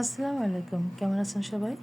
আসসালামু আলাইকুম, কেমন আছেন সবাই?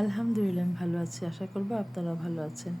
আলহামদুলিল্লাহ ভালো আছি। আশা করব আপনারা ভালো আছেন।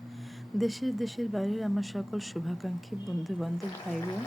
দেশের দেশের বাইরের আমার সকল শুভাকাঙ্ক্ষী বন্ধুবান্ধব ভাই বোন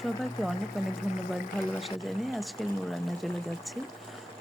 সবাইকে অনেক অনেক ধন্যবাদ, ভালোবাসা জানিয়ে আজকে মূল রান্না চলে যাচ্ছি।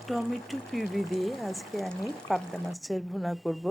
টমেটো পিউরি দিয়ে আজকে আমি পাবদা মাছের ভুনা করব।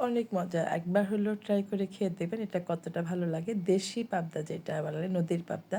অনেক মজা। একবার হলেও ট্রাই করে খেয়ে দেখবেন এটা কতটা ভালো লাগে। দেশি পাবদা যেটা বলে, নদীর পাবদা।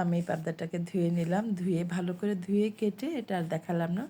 আমি পাবদাটাকে ধুয়ে নিলাম, ধুয়ে ভালো করে ধুয়ে কেটে এটা আর দেখালাম না।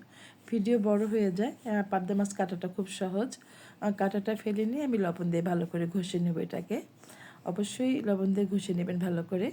ভিডিও বড় হয়ে যায়। পাবদা মাছ কাটাটা খুব সহজ। কাঁটাটা ফেলে নিয়ে আমি লবণ দিয়ে ভালো করে ঘষে নেব এটাকে। অবশ্যই লবণ দিয়ে ঘষে নেবেন ভালো করে।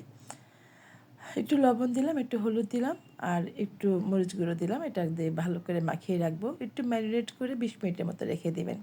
একটু লবণ দিলাম, একটু হলুদ দিলাম আর একটু মরিচ গুঁড়ো দিলাম। এটা দিয়ে ভালো করে মাখিয়ে রাখব। একটু ম্যারিনেট করে বিশ মিনিটের মতো রেখে দিবেন।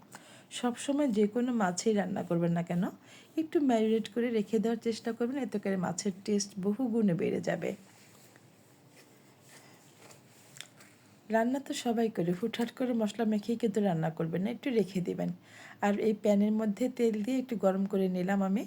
সবসময় যে কোনো মাছেই রান্না করবেন না কেন? একটু ম্যারিনেট করে রেখে দেওয়ার চেষ্টা করবেন, এতে করে মাছের টেস্ট বহু গুণে বেড়ে যাবে। রান্না তো সবাই করে, হুটহাট করে মশলা মেখেই কিন্তু রান্না করবেন না, একটু রেখে দিবেন। আর এই প্যানের মধ্যে তেল দিয়ে একটু গরম করে নিলাম আমি।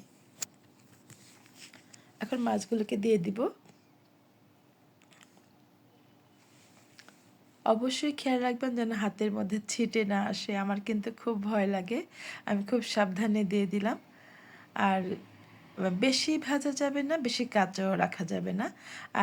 এখন মাছগুলোকে দিয়ে দিব। অবশ্যই খেয়াল রাখবেন যেন হাতের মধ্যে ছিটে না আসে। আমার কিন্তু খুব ভয় লাগে। আমি খুব সাবধানে দিয়ে দিলাম। আর বেশি ভাজা যাবে না, বেশি কাঁচাও রাখা যাবে না।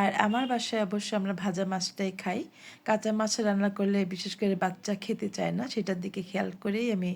আর আমার বাসায় অবশ্য আমরা ভাজা মাছটাই খাই। কাঁচা মাছ রান্না করলে বিশেষ করে বাচ্চা খেতে চায় না, সেটার দিকে খেয়াল করেই আমি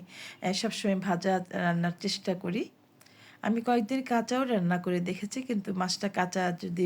সবসময় ভাজা রান্নার চেষ্টা করি। আমি কয়েকদিন কাঁচাও রান্না করে দেখেছি, কিন্তু মাছটা কাঁচা যদি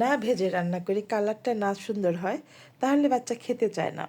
না ভেজে রান্না করি, কালারটা না সুন্দর হয়, তাহলে বাচ্চা খেতে চায় না।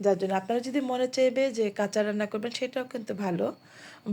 যার জন্য আপনারা যদি মনে চাইবে যে কাঁচা রান্না করবেন, সেটাও কিন্তু ভালো।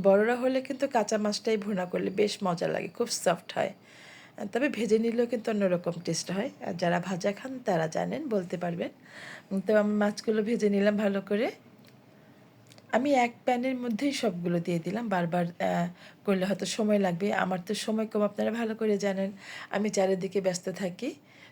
বড়রা হলে কিন্তু কাঁচা মাছটাই ভুনা করলে বেশ মজা লাগে, খুব সফট হয়। তবে ভেজে নিলেও কিন্তু অন্যরকম টেস্ট হয়। আর যারা ভাজা খান, তারা জানেন, বলতে পারবেন। তো আমি মাছগুলো ভেজে নিলাম ভালো করে। আমি এক প্যানের মধ্যেই সবগুলো দিয়ে দিলাম। বারবার করলে হয়তো সময় লাগবে। আমার তো সময় কম আপনারা ভালো করে জানেন, আমি চারিদিকে ব্যস্ত থাকি।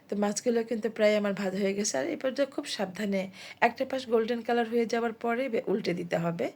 তো মাছগুলো কিন্তু প্রায় আমার ভাজা হয়ে গেছে। আর এরপর যে খুব সাবধানে একটা পাশ গোল্ডেন কালার হয়ে যাওয়ার পরে উল্টে দিতে হবে।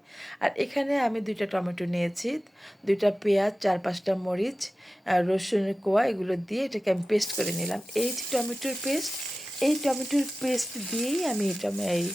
আর এখানে আমি দুইটা টমেটো নিয়েছি, দুইটা পেঁয়াজ, চার পাঁচটা মরিচ রসুনের কোয়া, এগুলো দিয়ে এটাকে আমি পেস্ট করে নিলাম। এই যে টমেটোর পেস্ট এই টমেটোর পেস্ট দিয়েই আমি এই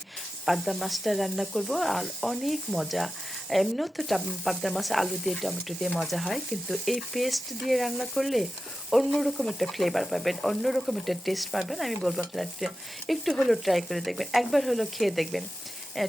পাবদা মাছটা রান্না করব আর অনেক মজা। এমনিও তো পাবদা মাছ আলু দিয়ে, টমেটো দিয়ে মজা হয়, কিন্তু এই পেস্ট দিয়ে রান্না করলে অন্যরকম একটা ফ্লেভার পাবেন, অন্যরকম একটা টেস্ট পাবেন। আমি বলব আপনারা একটু- হলেও ট্রাই করে দেখবেন, একবার হলেও খেয়ে দেখবেন।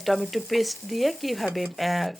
টমেটো পেস্ট দিয়ে কীভাবে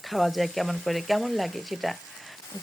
খাওয়া যায়, কেমন করে, কেমন লাগে সেটা।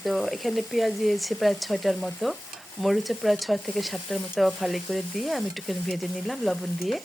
তো এখানে পেঁয়াজ দিয়েছি প্রায় ছয়টার মতো মরিচে প্রায় ছয় থেকে সাতটার মতো ফালি করে দিয়ে আমি একটুখানি ভেজে নিলাম লবণ দিয়ে।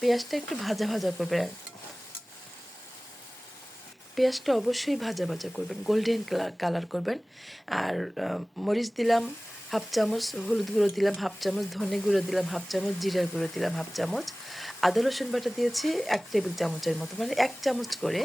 পেঁয়াজটা একটু ভাজা ভাজা করবেন। পেঁয়াজটা অবশ্যই ভাজা ভাজা করবেন গোল্ডেন কালার করবেন। আর মরিচ দিলাম হাফ চামচ, হলুদ গুঁড়ো দিলাম হাফ চামচ, ধনে গুঁড়ো দিলাম হাফ চামচ, জিরার গুঁড়ো দিলাম হাফ চামচ। আদা, রসুন বাটা দিয়েছি এক টেবিল চামচের মতো মানে এক চামচ করে।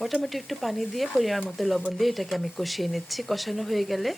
মোটামুটি একটু পানি দিয়ে পরিমাণ মতো লবণ দিয়ে এটাকে আমি কষিয়ে নিচ্ছি, কষানো হয়ে গেলে।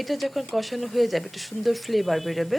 এটা যখন কষানো হয়ে যাবে, একটু সুন্দর ফ্লেভার বেরোবে।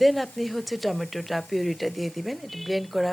দেন আপনি হচ্ছে টমেটোটা, পিউরিটা দিয়ে দিবেন। এটা ব্লেন্ড করা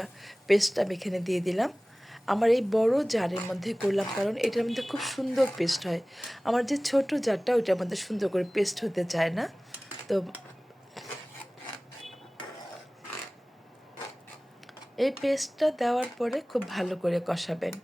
পেস্ট আমি এখানে দিয়ে দিলাম। আমার এই বড় জারের মধ্যে করলাম, কারণ এটার মধ্যে খুব সুন্দর পেস্ট হয়। আমার যে ছোট জারটা, ওইটার মধ্যে সুন্দর করে পেস্ট হতে চায় না। তো এই পেস্টটা দেওয়ার পরে খুব ভালো করে কষাবেন।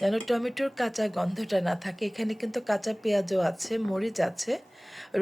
যেন টমেটোর কাঁচা গন্ধটা না থাকে। এখানে কিন্তু কাঁচা পেঁয়াজও আছে, মরিচ আছে,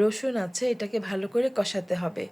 রসুন আছে, এটাকে ভালো করে কষাতে হবে।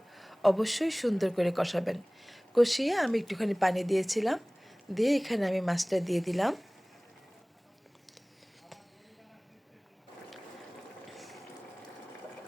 অবশ্যই সুন্দর করে কষাবেন। কষিয়ে আমি একটুখানি পানি দিয়েছিলাম। দিয়ে এখানে আমি মাছটা দিয়ে দিলাম।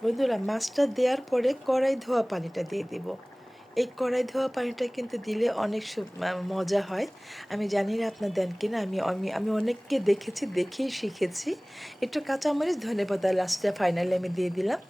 বন্ধুরা, মাছটা দেওয়ার পরে কড়াই ধোয়া পানিটা দিয়ে দিব। এই কড়াই ধোয়া পানিটা কিন্তু দিলে অনেক মজা হয়। আমি জানি না আপনার দেন কিনা, আমি আমি আমি অনেককে দেখেছি, দেখেই শিখেছি। একটু কাঁচামরিচ ধনে পাতা লাস্টে ফাইনালি আমি দিয়ে দিলাম।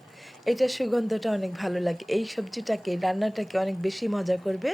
এটা সুগন্ধটা অনেক ভালো লাগে। এই সবজিটাকে, রান্নাটাকে অনেক বেশি মজা করবে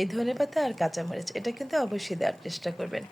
এই ধনে পাতা আর কাঁচামরিচ। এটা কিন্তু অবশ্যই দেওয়ার চেষ্টা করবেন।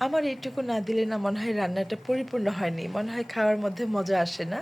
আমার এইটুকু না দিলে না মনে হয় রান্নাটা পরিপূর্ণ হয়নি। মনে হয় খাওয়ার মধ্যে মজা আসে না।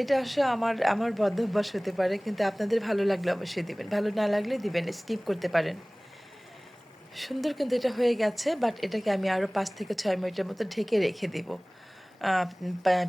এটা আসলে আমার আমার বদ্ধভ্যাস হতে পারে, কিন্তু আপনাদের ভালো লাগলে অবশ্যই দিবেন। ভালো না লাগলে দিবেন, স্কিপ করতে পারেন। সুন্দর কিন্তু এটা হয়ে গেছে, বাট এটাকে আমি আরও পাঁচ থেকে ছয় মিনিটের মতো ঢেকে রেখে দিব।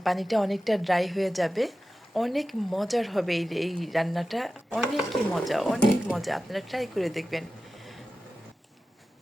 পানিটা অনেকটা ড্রাই হয়ে যাবে। অনেক মজার হবে এই এই রান্নাটা। অনেকই মজা, অনেক মজা। আপনারা ট্রাই করে দেখবেন।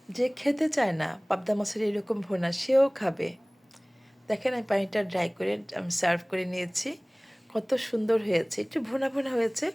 যে খেতে চায় না, পাবদা মাছের এরকম ভোনা, সেও খাবে। দেখেন আমি পানিটা ড্রাই করে, আমি সার্ভ করে নিয়েছি। কত সুন্দর হয়েছে। একটু ভোনা ভোনা হয়েছে।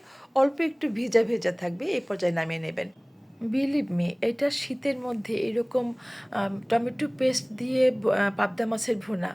অল্প একটু ভিজা ভেজা থাকবে, এই পর্যায়ে নামিয়ে নেবেন। বিলিভ মি এটা শীতের মধ্যে এরকম টমেটো পেস্ট দিয়ে পাবদা মাছের ভুনা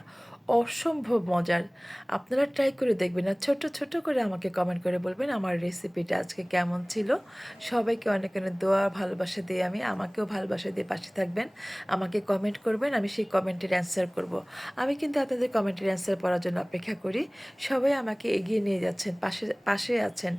অসম্ভব মজার। আপনারা ট্রাই করে দেখবেন আর ছোট ছোট করে আমাকে কমেন্ট করে বলবেন আমার রেসিপিটা আজকে কেমন ছিল। সবাইকে অনেক অনেক দোয়া, ভালোবাসা দিয়ে আমি আমাকেও ভালোবাসা দিয়ে পাশে থাকবেন। আমাকে কমেন্ট করবেন, আমি সেই কমেন্টের অ্যান্সার করব। আমি কিন্তু আপনাদের কমেন্টের অ্যান্সার পড়ার জন্য অপেক্ষা করি। সবাই আমাকে এগিয়ে নিয়ে যাচ্ছেন, পাশে পাশে আছেন।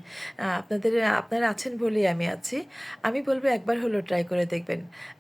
আপনাদের, আপনারা আছেন বলেই আমি আছি। আমি বলব একবার হলো ট্রাই করে দেখবেন।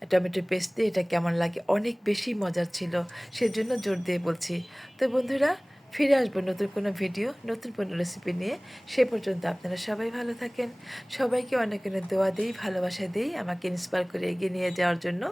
টমেটো পেস্ট দিয়ে এটা কেমন লাগে? অনেক বেশি মজার ছিল। সেজন্য জোর দিয়ে বলছি। তো বন্ধুরা, ফিরে আসব নতুন কোনো ভিডিও, নতুন কোনো রেসিপি নিয়ে। সে পর্যন্ত আপনারা সবাই ভালো থাকেন। সবাইকে অনেক অনেক দোয়া দিই, ভালোবাসা দিই, আমাকে ইন্সপায়ার করে এগিয়ে নিয়ে যাওয়ার জন্য।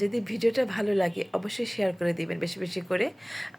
যদি ভিডিওটা ভালো লাগে, অবশ্যই শেয়ার করে দিবেন বেশি বেশি করে।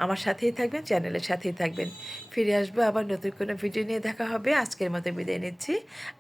আমার সাথেই থাকবেন চ্যানেলের সাথেই থাকবেন। ফিরে আসব আবার নতুন কোনো ভিডিও নিয়ে দেখা হবে। আজকের মতো বিদায় নিচ্ছি।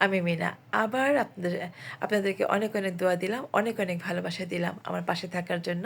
আমি মিনা। আবার আপনাদের, আপনাদেরকে অনেক অনেক দোয়া দিলাম, অনেক অনেক ভালোবাসা দিলাম আমার পাশে থাকার জন্য।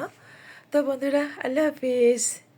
তো বন্ধুরা, আল্লাহ হাফিজ।